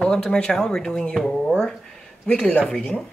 Welcome to my channel. We're doing your weekly love reading.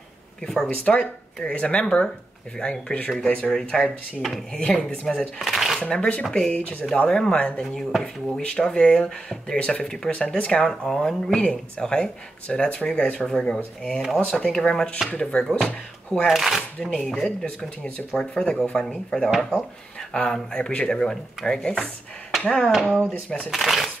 Before we start, there is a member. If you, I'm pretty sure you guys are already tired of seeing hearing this message. It's a membership page. It's a dollar a month, and you, if you wish to avail, there is a 50% discount on readings. Okay, so that's for you guys for Virgos. And also, thank you very much to the Virgos who has donated. There's continued support for the GoFundMe for the Oracle. Um, I appreciate everyone. All right, guys. Now, this message for this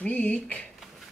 week.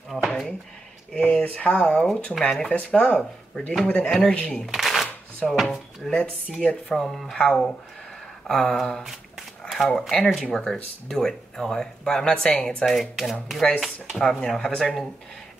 Okay is how to manifest love. We're dealing with an energy. So let's see it from how uh, how energy workers do it. Okay, but I'm not saying it's like you know you guys um, you know have a certain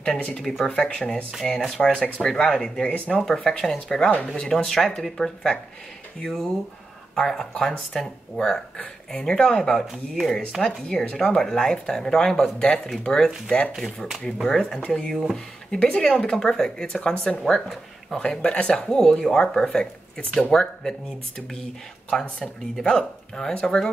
tendency to be perfectionists. And as far as like spirituality, there is no perfection in spirituality because you don't strive to be perfect. You are a constant work. And you're talking about years, not years. You're talking about lifetime. You're talking about death, rebirth, death, rebirth until you you basically don't become perfect. It's a constant work. Okay, but as a whole, you are perfect. It's the work that needs to be constantly developed. All right, so Virgo.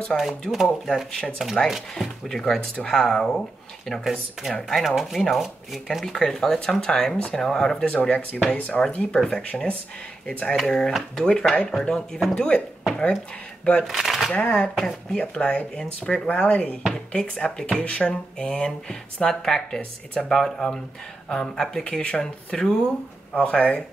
So I do hope that shed some light with regards to how you know, because you know, I know we know it can be critical at sometimes. You know, out of the zodiacs, you guys are the perfectionists. It's either do it right or don't even do it. Right, but that can be applied in spirituality. It takes application and it's not practice. It's about um, um, application through okay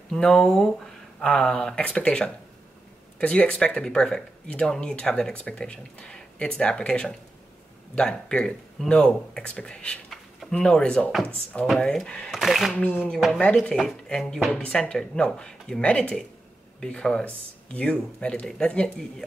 no uh, expectation. Because you expect to be perfect. You don't need to have that expectation. It's the application. Done period. No expectation. No results okay? Doesn't mean you will meditate and you will be centered. No you meditate because you meditate that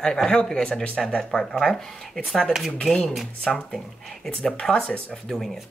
I, hope you guys understand that part okay it's not that you gain something it's the process of doing it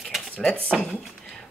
okay so let's see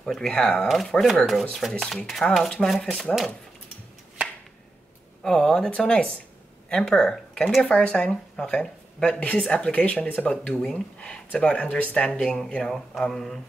what we have for the Virgos for this week. How to manifest love. Oh, that's so nice. Emperor. Can be a fire sign. Okay. But this is application is about doing. It's about understanding, you know, um,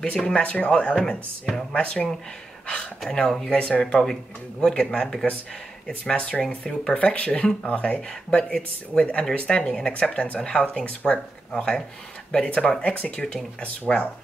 basically mastering all elements. You know, mastering. I know you guys are probably would get mad because it's mastering through perfection, okay? But it's with understanding and acceptance on how things work, okay? But it's about executing as well.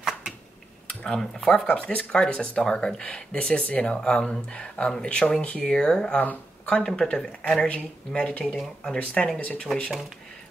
Um, Four of Cups, this card is a star card. This is, you know, um, um, it's showing here um, contemplative energy, meditating, understanding the situation,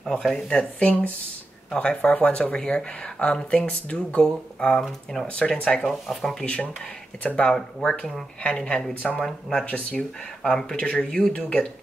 okay, that things, okay, Four of Wands over here, um, things do go, um, you know, a certain cycle of completion. It's about working hand in hand with someone, not just you. I'm pretty sure you do get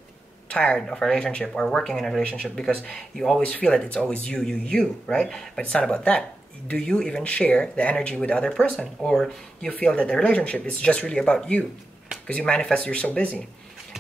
tired of a relationship or working in a relationship because you always feel that it's always you, you, you, right? But it's not about that. Do you even share the energy with the other person? Or you feel that the relationship is just really about you because you manifest you're so busy.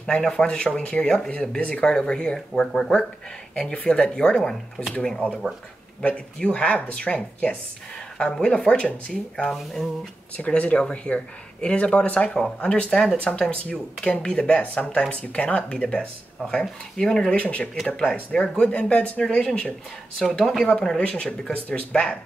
Nine of wands is showing here. Yep is a busy card over here. Work work work. And you feel that you're the one who's doing all the work but you have the strength yes. Um, wheel of fortune see um, in synchronicity over here it is about a cycle. Understand that sometimes you can be the best sometimes you cannot be the best okay? Even in a relationship it applies. There are good and bads in a relationship. So don't give up on a relationship because there's bad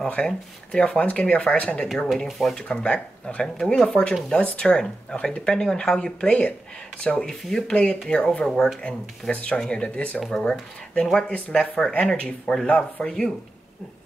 Okay? Three of Wands can be a fire sign that you're waiting for to come back. Okay? The Wheel of Fortune does turn. Okay? Depending on how you play it. So if you play it, you're overworked, and because it's showing here that this is overworked, then what is left for energy, for love, for you?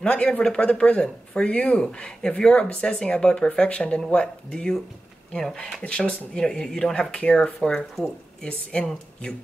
Not even for the other person, for you. If you're obsessing about perfection, then what do you, you know, it shows, you know, you, you don't have care for who is in you.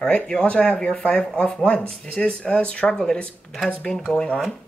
All right? You also have your Five of Wands. This is a struggle that is has been going on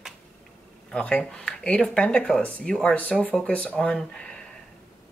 okay? Eight of pentacles. You are so focused on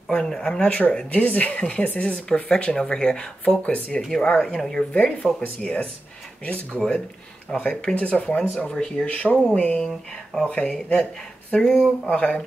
on i'm not sure this is yes this is perfection over here. Focus. You, you are you know you're very focused yes which is good. Okay? Princess of wands over here showing okay that through okay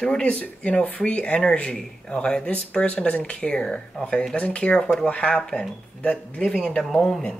through this you know free energy okay this person doesn't care okay doesn't care of what will happen that living in the moment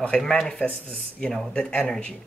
okay manifests you know that energy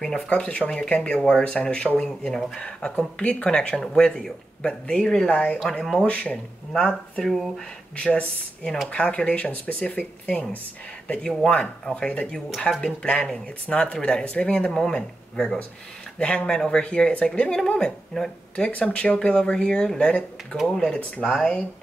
Queen of Cups is showing you can be a water sign who's showing, you know, a complete connection with you. But they rely on emotion, not through just, you know, calculation, specific things that you want, okay, that you have been planning. It's not through that. It's living in the moment, Virgos. The hangman over here, it's like living in the moment. You know, take some chill pill over here, let it go, let it slide,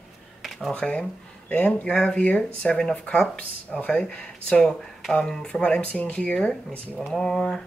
okay? And you have here seven of cups okay so um, from what i'm seeing here let me see one more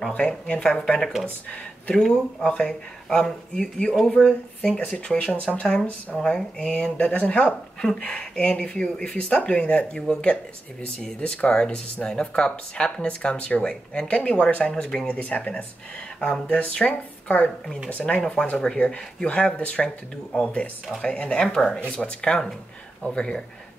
Okay, and Five of Pentacles. Through, okay, um, you, you overthink a situation sometimes, okay, and that doesn't help. and if you if you stop doing that, you will get this. If you see this card, this is Nine of Cups, happiness comes your way. And can be water sign who's bringing you this happiness. Um, the Strength card, I mean, there's a Nine of Wands over here. You have the strength to do all this, okay? And the Emperor is what's crowning over here.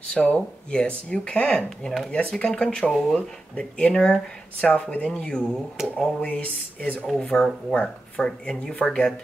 So, yes, you can. You know, yes, you can control the inner self within you who always is overworked for and you forget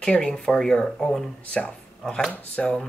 caring for your own self. Okay? So,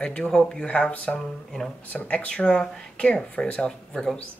I do hope you have some, you know, some extra care for yourself, Virgos.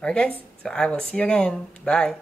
Alright guys, so I will see you again. Bye.